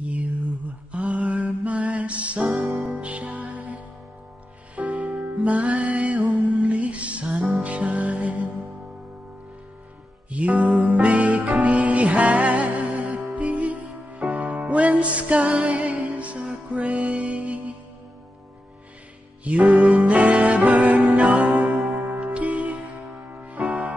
You are my sunshine,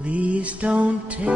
Please don't take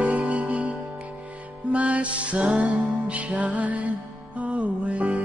my sunshine away.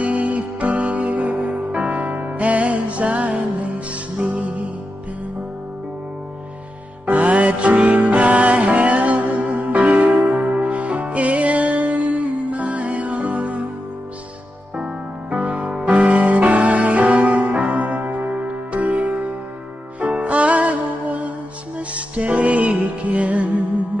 Mistaken.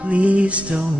Please don't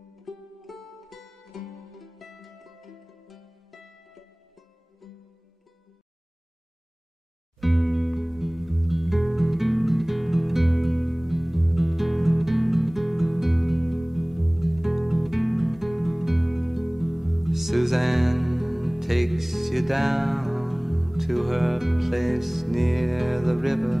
You down to her place near the river.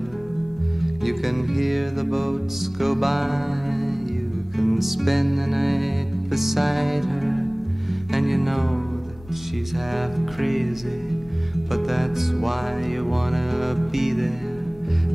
You can hear the boats go by. You can spend the night beside her. And you know that she's half crazy. But that's why you wanna be there.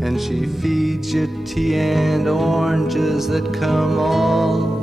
And she feeds you tea and oranges that come all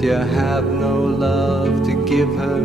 that you have no love to give her,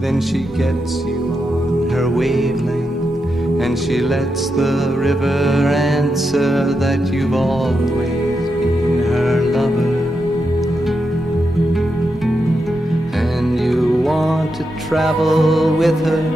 then she gets you on her wavelength. And she lets the river answer that you've always been her lover. And you want to travel with her,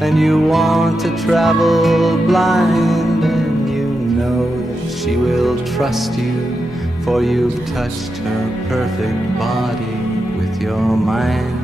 and you want to travel blind, and you know that she will trust you, for you've touched her perfect body with your mind.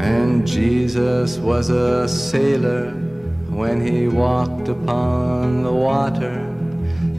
And Jesus was a sailor when he walked upon the water.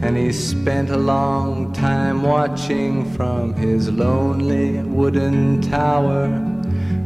And he spent a long time watching from his lonely wooden tower.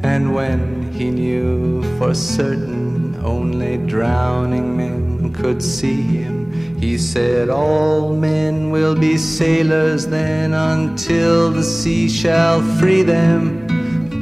And when he knew for certain only drowning men could see him, he said, All men will be sailors then until the sea shall free them.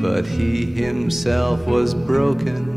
But he himself was broken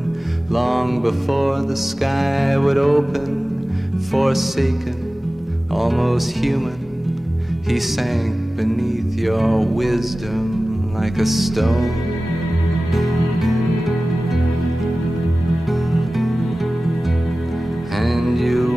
long before the sky would open, forsaken, almost human. He sank beneath your wisdom like a stone.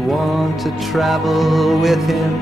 want to travel with him,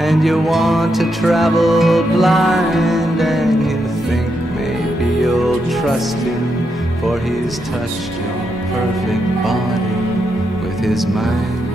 and you want to travel blind, and you think maybe you'll trust him, for he's touched your perfect body with his mind.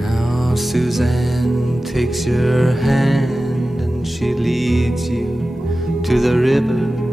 Now Suzanne takes your hand and she leads you to the river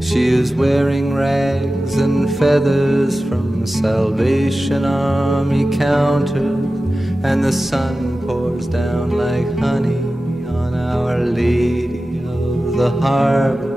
she is wearing rags and feathers from Salvation Army counters, and the sun pours down like honey on Our Lady of the Harbor.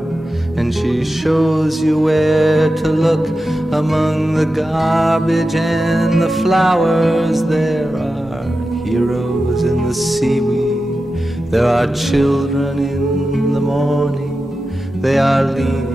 And she shows you where to look among the garbage and the flowers. There are heroes in the seaweed, there are children in the morning, they are leaning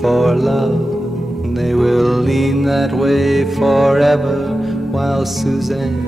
for love. They will lean that way forever while Suzanne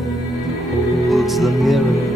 holds the mirror.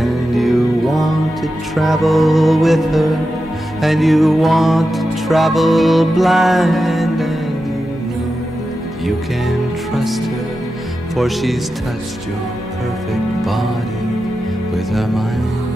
And you want to travel with her, and you want to travel blind, and you know you can trust her, for she's touched your perfect body with her mind.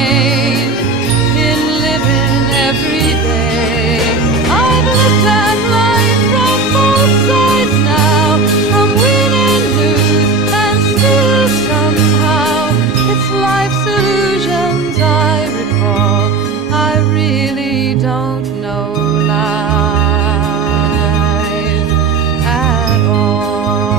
say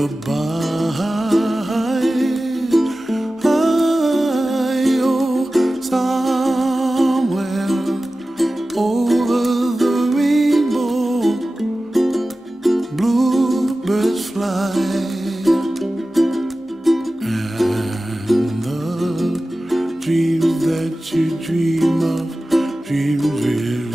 lullaby.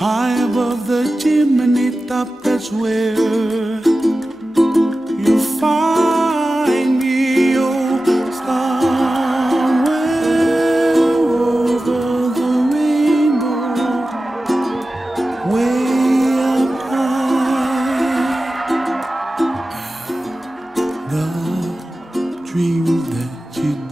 High above the chimney top, that's where you find.